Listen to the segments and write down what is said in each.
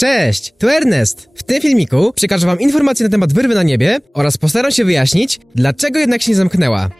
Cześć, tu Ernest. W tym filmiku przekażę wam informacje na temat wyrwy na niebie oraz postaram się wyjaśnić, dlaczego jednak się nie zamknęła.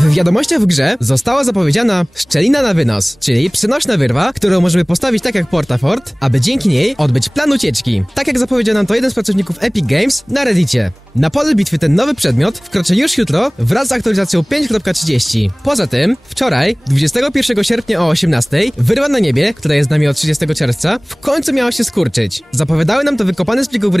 W wiadomościach w grze została zapowiedziana szczelina na wynos, czyli przenośna wyrwa, którą możemy postawić tak jak Portafort, aby dzięki niej odbyć plan ucieczki. Tak jak zapowiedział nam to jeden z pracowników Epic Games na Reddicie. Na pole bitwy ten nowy przedmiot wkroczy już jutro wraz z aktualizacją 5.30. Poza tym, wczoraj, 21 sierpnia o 18, wyrwa na niebie, która jest z nami od 30 czerwca, w końcu miała się skurczyć. Zapowiadały nam to wykopane z plików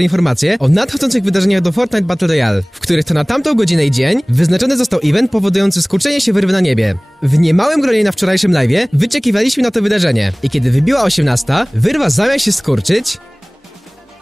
informacje o nadchodzących wydarzeniach do Fortnite Battle Royale, w których to na tamtą godzinę i dzień wyznaczony został event powodujący skurczenie się wyrwy na niebie. W niemałym gronie na wczorajszym live'ie wyczekiwaliśmy na to wydarzenie i kiedy wybiła 18, wyrwa zamiast się skurczyć,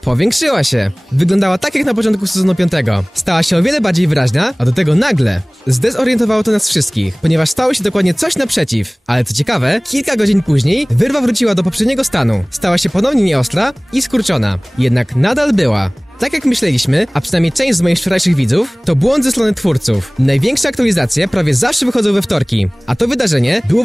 powiększyła się. Wyglądała tak jak na początku sezonu 5. Stała się o wiele bardziej wyraźna, a do tego nagle zdezorientowało to nas wszystkich, ponieważ stało się dokładnie coś naprzeciw. Ale co ciekawe, kilka godzin później wyrwa wróciła do poprzedniego stanu. Stała się ponownie nieostra i skurczona. Jednak nadal była. Tak jak myśleliśmy, a przynajmniej część z moich wczorajszych widzów, to błąd ze strony twórców. Największe aktualizacje prawie zawsze wychodzą we wtorki, a to wydarzenie było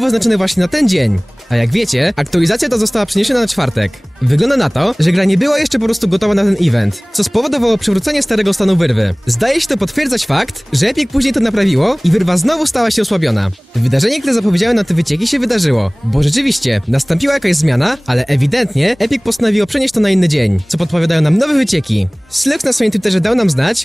wyznaczone właśnie na ten dzień. A jak wiecie, aktualizacja ta została przeniesiona na czwartek. Wygląda na to, że gra nie była jeszcze po prostu gotowa na ten event, co spowodowało przywrócenie starego stanu wyrwy. Zdaje się to potwierdzać fakt, że Epic później to naprawiło i wyrwa znowu stała się osłabiona. Wydarzenie, które zapowiedziały na te wycieki się wydarzyło, bo rzeczywiście nastąpiła jakaś zmiana, ale ewidentnie Epic postanowiło przenieść to na inny dzień, co podpowiadają nam nowe wycieki. Slux na swoim Twitterze dał nam znać,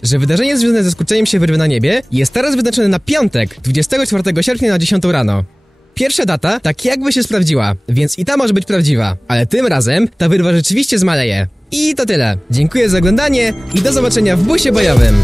że wydarzenie związane ze skurczeniem się wyrwy na niebie jest teraz wyznaczone na piątek, 24 sierpnia na 10 rano. Pierwsza data tak jakby się sprawdziła, więc i ta może być prawdziwa, ale tym razem ta wyrwa rzeczywiście zmaleje. I to tyle. Dziękuję za oglądanie i do zobaczenia w busie bojowym.